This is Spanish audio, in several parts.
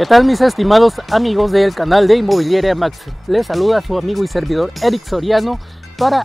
¿Qué tal mis estimados amigos del canal de Inmobiliaria Max? Les saluda su amigo y servidor Eric Soriano para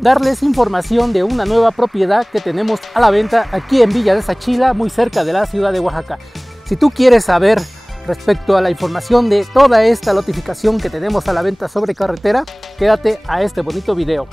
darles información de una nueva propiedad que tenemos a la venta aquí en Villa de Sachila, muy cerca de la ciudad de Oaxaca. Si tú quieres saber respecto a la información de toda esta notificación que tenemos a la venta sobre carretera, quédate a este bonito video.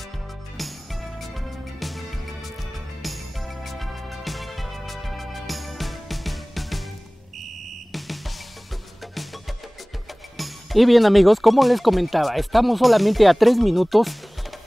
Y bien amigos, como les comentaba, estamos solamente a 3 minutos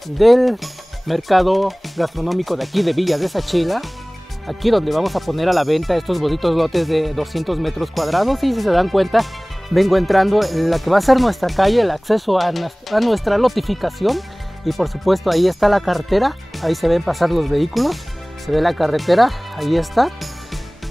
del mercado gastronómico de aquí de Villa de Sachila. Aquí donde vamos a poner a la venta estos bonitos lotes de 200 metros cuadrados y si se dan cuenta vengo entrando en la que va a ser nuestra calle, el acceso a a nuestra lotificación y por supuesto ahí está la carretera, ahí se ven pasar los vehículos, se ve la carretera, ahí está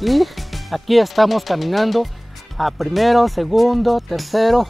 y aquí estamos caminando a primero, segundo, tercero,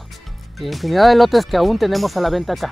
y infinidad de lotes que aún tenemos a la venta acá.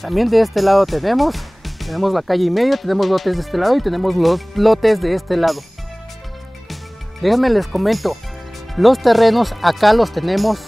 También de este lado tenemos, tenemos la calle y medio, tenemos lotes de este lado y tenemos los lotes de este lado. Déjenme les comento, los terrenos acá los tenemos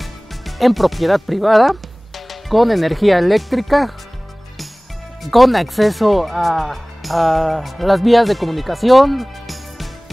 en propiedad privada, con energía eléctrica, con acceso a las vías de comunicación,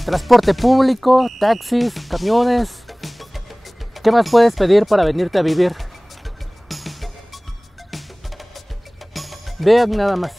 transporte público, taxis, camiones, ¿Qué más puedes pedir para venirte a vivir? Vean nada más.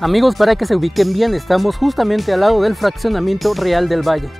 Amigos, para que se ubiquen bien, estamos justamente al lado del fraccionamiento Real del Valle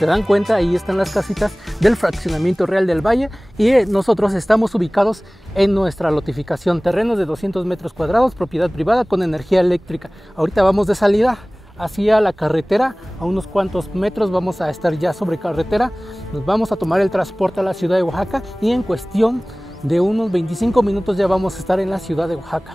se dan cuenta, ahí están las casitas del fraccionamiento real del valle y eh, nosotros estamos ubicados en nuestra lotificación, terrenos de 200 metros cuadrados, propiedad privada con energía eléctrica. Ahorita vamos de salida hacia la carretera, a unos cuantos metros vamos a estar ya sobre carretera, nos vamos a tomar el transporte a la ciudad de Oaxaca y en cuestión de unos 25 minutos ya vamos a estar en la ciudad de Oaxaca.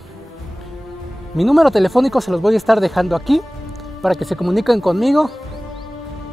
Mi número telefónico se los voy a estar dejando aquí para que se comuniquen conmigo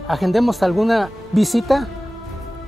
agendemos alguna visita,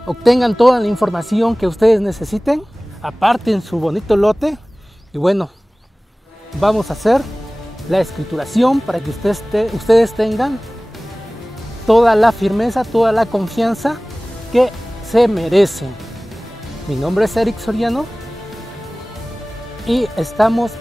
obtengan toda la información que ustedes necesiten, aparten su bonito lote y bueno, vamos a hacer la escrituración para que ustedes, ustedes tengan toda la firmeza, toda la confianza que se merecen. Mi nombre es Eric Soriano y estamos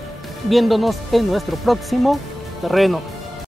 viéndonos en nuestro próximo terreno.